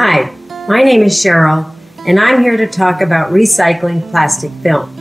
Hi, my name is Cheryl, and I'm here to talk about recycling plastic film.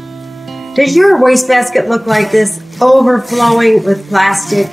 Does your wastebasket look like this, overflowing with plastic?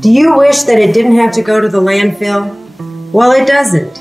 Do you wish that it didn't have to go to the landfill? Well, it doesn't.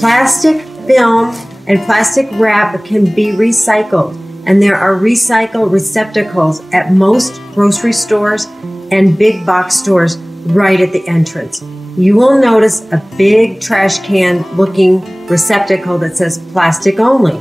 Plastic film and plastic wrap can be recycled, and there are recycle receptacles at most grocery stores and big box stores right at the entrance. You will notice a big trash can looking receptacle that says plastic only.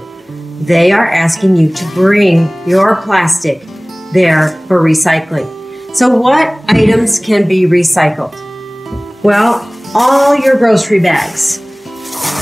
They are asking you to bring your plastic there for recycling. So, what items can be recycled? Well, all your grocery bags.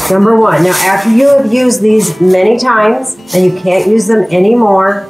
Number one. Now, after you have used these many times and you can't use them anymore,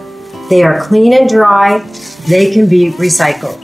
they are clean and dry. They can be recycled.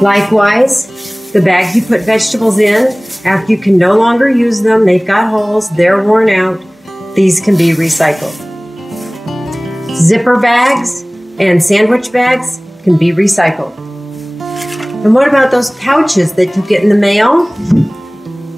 Likewise, the bags you put vegetables in, after you can no longer use them, they've got holes, they're worn out, these can be recycled. Zipper bags and sandwich bags can be recycled. And what about those pouches that you get in the mail?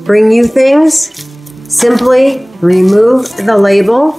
Bring you things? Simply remove the label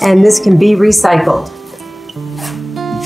and this can be recycled.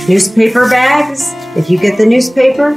Newspaper bags, if you get the newspaper,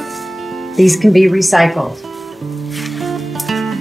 these can be recycled.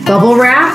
Bubble wrap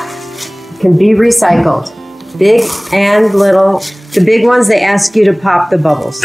can be recycled. Big and little. The big ones, they ask you to pop the bubbles.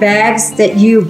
Bags that you,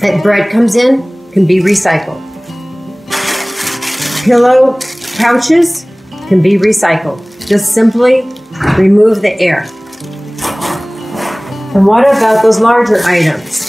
that bread comes in, can be recycled. Pillow pouches can be recycled. Just simply remove the air. And what about those larger items?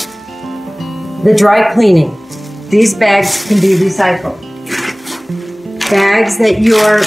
The dry cleaning. These bags can be recycled. Bags that your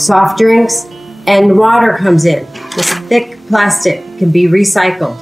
soft drinks and water comes in. This thick plastic can be recycled.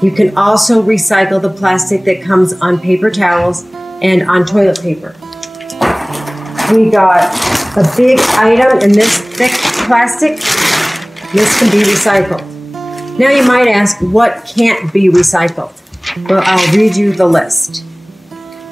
You can also recycle the plastic that comes on paper towels and on toilet paper. We got a big item in this thick plastic. This can be recycled. Now you might ask, what can't be recycled? Well, I'll read you the list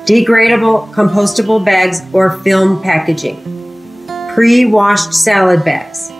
degradable compostable bags or film packaging, pre washed salad bags,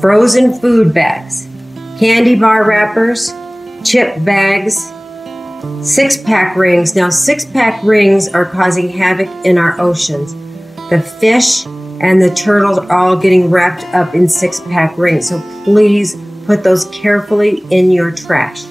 frozen food bags, candy bar wrappers, chip bags, six pack rings. Now, six pack rings are causing havoc in our oceans. The fish and the turtles are all getting wrapped up in six pack rings. So please put those carefully in your trash.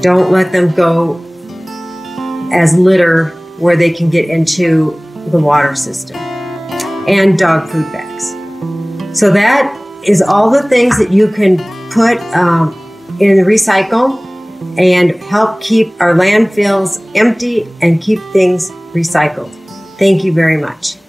Don't let them go as litter where they can get into the water system and dog food bags. So that is all the things that you can put um, in the recycle and help keep our landfills empty and keep things recycled. Thank you very much.